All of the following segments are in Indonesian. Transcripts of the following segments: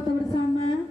foto bersama.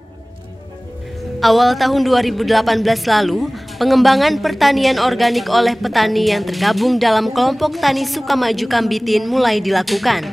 Awal tahun 2018 lalu, pengembangan pertanian organik oleh petani yang tergabung dalam kelompok tani Sukamaju Kambitin mulai dilakukan.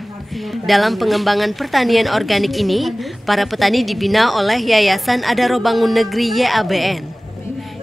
Dalam pengembangan pertanian organik ini, para petani dibina oleh Yayasan Adaro Bangun Negeri YABN.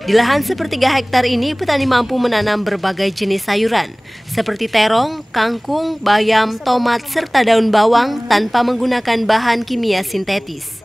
Di lahan sepertiga hektar ini, petani mampu menanam berbagai jenis sayuran, seperti terong, kangkung, bayam, tomat, serta daun bawang tanpa menggunakan bahan kimia sintetis.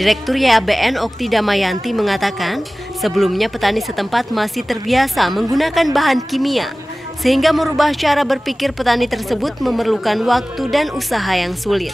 Direktur YABN Okti Damayanti mengatakan, sebelumnya petani setempat masih terbiasa menggunakan bahan kimia, sehingga merubah cara berpikir petani tersebut memerlukan waktu dan usaha yang sulit.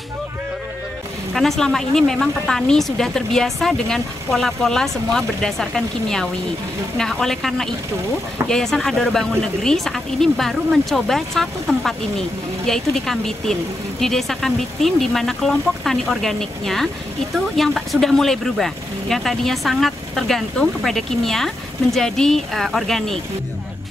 Karena selama ini memang petani sudah terbiasa dengan pola-pola semua berdasarkan kimiawi. Nah, oleh karena itu, Yayasan Ador Bangun Negeri saat ini baru mencoba satu tempat ini, yaitu di Kambitin. Di Desa Kambitin di mana kelompok tani organiknya itu yang sudah mulai berubah. Yang tadinya sangat tergantung kepada kimia menjadi uh, organik.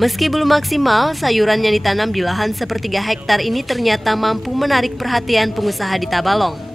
Meski belum maksimal, sayuran yang ditanam di lahan sepertiga hektar ini ternyata mampu menarik perhatian pengusaha di Tabalong.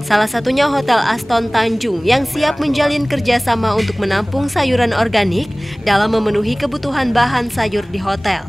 Salah satunya Hotel Aston Tanjung yang siap menjalin kerjasama untuk menampung sayuran organik dalam memenuhi kebutuhan bahan sayur di hotel.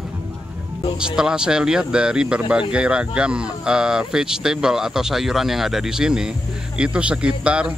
Setelah saya lihat dari berbagai ragam uh, vegetable atau sayuran yang ada di sini, itu sekitar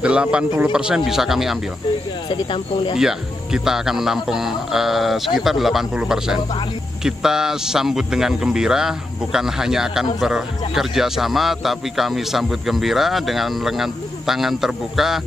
80% bisa kami ambil. Bisa ditampung ya? Iya, kita akan menampung uh, sekitar 80%. Kita sambut dengan gembira, bukan hanya akan bekerja sama, tapi kami sambut gembira dengan lengan tangan terbuka.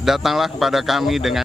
Datanglah kepada kami dengan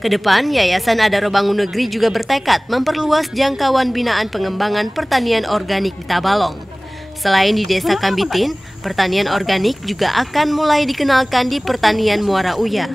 Ke depan, Yayasan Adaro Bangun Negeri juga bertekad memperluas jangkauan binaan pengembangan pertanian organik di Tabalong. Selain di Desa Kambitin, pertanian organik juga akan mulai dikenalkan di pertanian Muara Uya.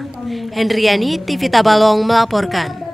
Hendriani, TV Tabalong melaporkan.